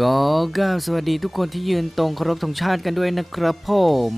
ก็กราบสวัสดีทุกคนที่ยืนตรงเคารพธงชาติกันด้วยนะครับผม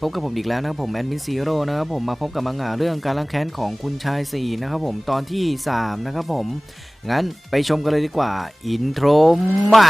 พบกับผมอีกแล้วนะครับผมแอดมินซีโร่นะครับผมมาพบกับมังงะเรื่องการล้างแค้นของคุณชายสี่นะครับผมตอนที่ 3 นะครับผม งั้นไปชมกันเลยดีกว่า อินโทรมา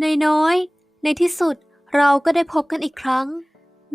ในน้อย ในที่สุดเราก็ได้พบกันอีกครั้ง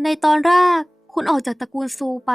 ในตอนแรก คุณออกจากตระกูลซูไป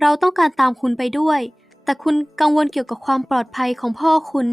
เราต้องการตามคุณไปด้วย แต่คุณกังวลเกี่ยวกับความปลอดภัยของพ่อคุณ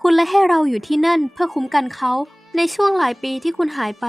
คุณเลยให้เราอยู่ที่นั่นเพื่อคุ้มกันเขา ในช่วงหลายปีที่คุณหายไป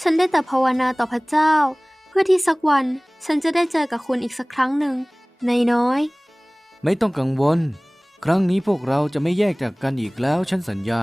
ฉันได้แต่ภาวนาต่อพระเจ้า เพื่อที่สักวันฉันจะได้เจอกับคุณอีกสักครั้งหนึ่งนายน้อย ไม่ต้องกังวล ครั้งนี้พวกเราจะไม่แยกจากกันอีกแล้วฉันสัญญา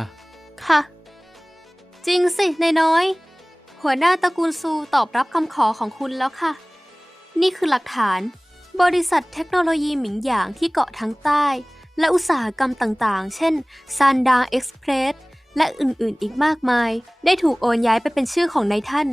ค่ะ จริงสินายน้อย หัวหน้าตระกูลซูตอบรับคำขอของคุณแล้วค่ะ นี่คือหลักฐาน บริษัทเทคโนโลยีหมิงหยางที่เกาะทั้งใต้ และอุตสาหกรรมต่างๆ เช่นซันดาเอ็กซ์เพรสและอื่นๆ อีกมากมาย ได้ถูกโอนย้ายไปเป็นชื่อของนายท่าน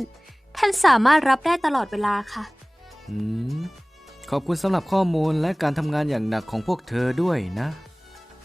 ท่านสามารถรับได้ตลอดเวลาค่ะ อืม ขอบคุณสำหรับข้อมูลและการทำงานอย่างหนักของพวกเธอด้วยนะ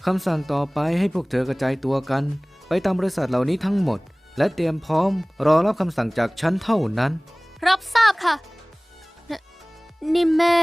คำสั่งต่อไปให้พวกเธอกระจายตัวกัน ไปตามบริษัทเหล่านี้ทั้งหมด และเตรียมพร้อมรอรับคำสั่งจากฉันเท่านั้น รับทราบค่ะน นี่แม่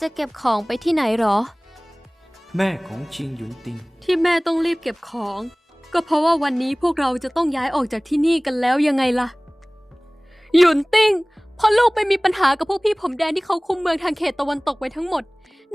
จะเก็บของไปที่ไหนหรอ แม่ของชิงหยุนติง ที่แม่ต้องรีบเก็บของ ก็เพราะว่าวันนี้พวกเราจะต้องย้ายออกจากที่นี่กันแล้วยังไงล่ะ หยุนติ้งพอลูกไปมีปัญหากับพวกพี่ผมแดงที่เขาคุมเมืองทางเขตตะวันตกไว้ทั้งหมด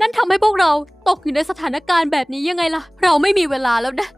นั่นทำให้พวกเราตกอยู่ในสถานการณ์แบบนี้ยังไงล่ะ เราไม่มีเวลาแล้วนะ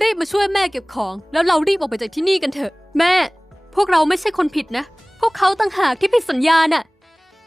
รีบมาช่วยแม่เก็บของ แล้วเรารีบออกไปจากที่นี่กันเถอะ แม่ พวกเราไม่ใช่คนผิดนะ พวกเขาต่างหากที่ผิดสัญญาน่ะ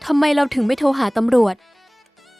ทำไมเราถึงไม่โทรหาตำรวจ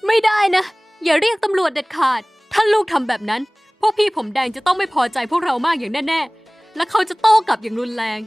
ไม่ได้นะ อย่าเรียกตำรวจเด็ดขาด ถ้าลูกทำแบบนั้น พวกพี่ผมแดงจะต้องไม่พอใจพวกเรามากอย่างแน่ๆ และเขาจะโต้กลับอย่างรุนแรง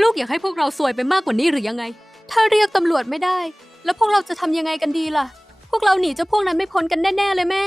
ลูกอยากให้พวกเราซวยไปมากกว่านี้หรือยังไง ถ้าเรียกตำรวจไม่ได้ แล้วพวกเราจะทำยังไงกันดีล่ะ พวกเราหนีเจ้าพวกนั้นไม่พ้นกันแน่ ๆ เลยแม่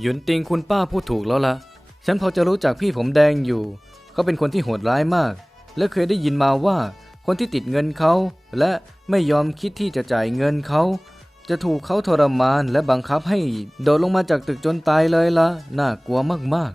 หยุนติงคุณป้าพูดถูกแล้วล่ะ ฉันพอจะรู้จักพี่ผมแดงอยู่ เขาเป็นคนที่โหดร้ายมาก และเคยได้ยินมาว่า คนที่ติดเงินเขา และไม่ยอมคิดที่จะจ่ายเงินเขา จะถูกเขาทรมานและบังคับให้โดดลงมาจากตึกจนตายเลยล่ะน่ากลัวมาก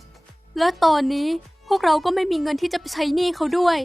และตอนนี้พวกเราก็ไม่มีเงินที่จะไปใช้หนี้เขาด้วย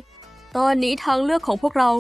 ตอนนี้ทางเลือกของพวกเรา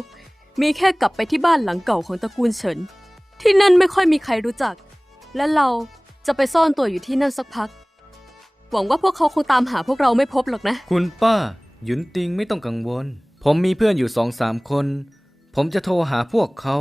มีแค่กลับไปที่บ้านหลังเก่าของตระกูลเฉิน ที่นั่นไม่ค่อยมีใครรู้จัก และเราจะไปซ่อนตัวอยู่ที่นั่นสักพัก หวังว่าพวกเขาคงตามหาพวกเราไม่พบหรอกนะๆคุณป้า หยุนติงไม่ต้องกังวล ผมมีเพื่อนอยู่สองสามคน ผมจะโทรหาพวกเขา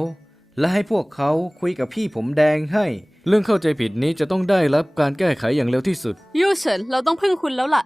และให้พวกเขาคุยกับพี่ผมแดงให้ เรื่องเข้าใจผิดนี้จะต้องได้รับการแก้ไขอย่างเร็วที่สุด ยูเฉินเราต้องพึ่งคุณแล้วล่ะ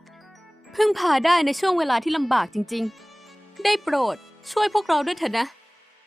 พึ่งพาได้ในช่วงเวลาที่ลำบากจริง ๆ ได้โปรดช่วยพวกเราด้วยเถอะนะ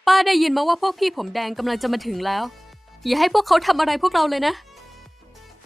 ป้าได้ยินมาว่าพวกพี่ผมแดงกำลังจะมาถึงแล้ว อย่าให้พวกเขาทำอะไรพวกเราเลยนะ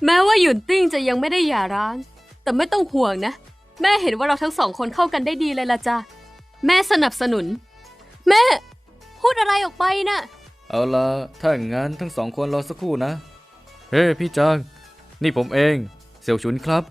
แม้ว่าหยุนติ้งจะยังไม่ได้หย่าร้าง แต่ไม่ต้องห่วงนะ แม่เห็นว่าเราทั้งสองคนเข้ากันได้ดีเลยล่ะจ้ะ แม่สนับสนุน แม่ พูดอะไรออกไปน่ะ เอาละถ้าอย่างนั้นทั้งสองคนรอสักครู่นะ เฮ้ พี่จาง นี่ผมเอง เสี่ยวฉุนครับ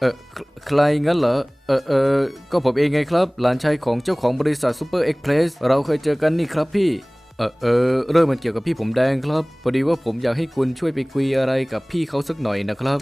เออใคใครงั้นเหรอ เออเออก็ผมเองไงครับ หลานชายของเจ้าของบริษัทซูเปอร์เอ็กเพรส เราเคยเจอกันนี่ครับพี่ เออเออเรื่องมันเกี่ยวกับพี่ผมแดงครับ พอดีว่าผมอยากให้คุณช่วยไปคุยอะไรกับพี่เขาสักหน่อยนะครับ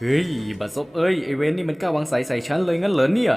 เฮ้ยบัดซบเอ้ยไอเวนนี่มันกล้าวางสายใส่ฉันเลยงั้นเหรอเนี่ย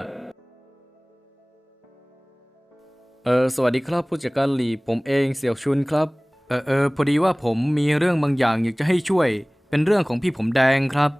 เออสวัสดีครับผู้จัดการหลีผมเองเสี่ยวชุนครับ เออเออพอดีว่าผมมีเรื่องบางอย่างอยากจะให้ช่วย เป็นเรื่องของพี่ผมแดงครับ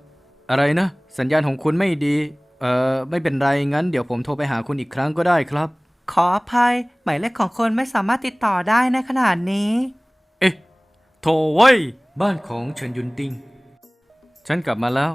อะไรนะ สัญญาณของคุณไม่ดี เออไม่เป็นไรงั้นเดี๋ยวผมโทรไปหาคุณอีกครั้งก็ได้ครับ ขออภัย หมายเลขของคนไม่สามารถติดต่อได้ในขณะนี้ เอ๊ะโทรไว้ยบ้านของเฉินยุนติง ฉันกลับมาแล้ว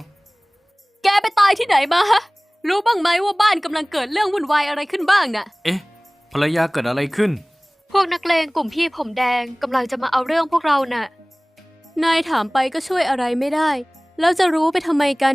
แกไปตายที่ไหนมาฮะ รู้บ้างไหมว่าบ้านกำลังเกิดเรื่องวุ่นวายอะไรขึ้นบ้างน่ะ เอ๊ะ ภรรยาเกิดอะไรขึ้น พวกนักเลงกลุ่มพี่ผมแดงกำลังจะมาเอาเรื่องพวกเราน่ะ นายถามไปก็ช่วยอะไรไม่ได้ แล้วจะรู้ไปทำไมกัน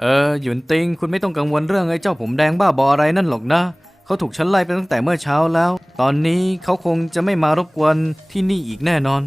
เออหยุนติงคุณไม่ต้องกังวลเรื่องไอ้เจ้าผมแดงบ้าบออะไรนั่นหรอกนะเขาถูกฉันไล่ไปตั้งแต่เมื่อเช้าแล้ว ตอนนี้เขาคงจะไม่มารบกวนที่นี่อีกแน่นอน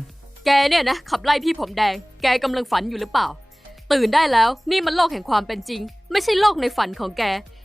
แกเนี่ยนะขับไล่พี่ผมแดง แกกำลังฝันอยู่หรือเปล่า ตื่นได้แล้วนี่มันโลกแห่งความเป็นจริง ไม่ใช่โลกในฝันของแก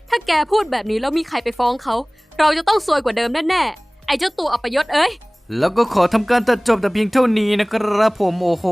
ถ้าแกพูดแบบนี้แล้วมีใครไปฟ้องเขา เราจะต้องซวยกว่าเดิมแน่ๆ ไอ้เจ้าตัวอัปยศเอ้ย แล้วก็ขอทำการตัดจบแต่เพียงเท่านี้นะครับผมโอ้โห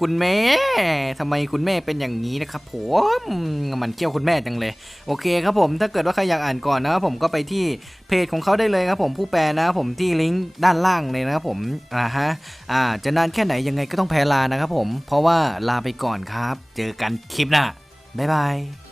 คุณแม่ทำไมคุณแม่เป็นอย่างนี้นะครับผมมันเกี่ยวคุณแม่จังเลย โอเคครับผมถ้าเกิดว่าใครอยากอ่านก่อนนะครับผมก็ไปที่เพจของเขาได้เลยครับผมผู้แปลนะครับผมที่ลิงก์ด้านล่างเลยนะครับผมอ่าฮะอ่าจะนานแค่ไหนยังไงก็ต้องแพ้ลานะครับผมเพราะว่าลาไปก่อนครับ เจอกันคลิปหน้าบ๊ายบาย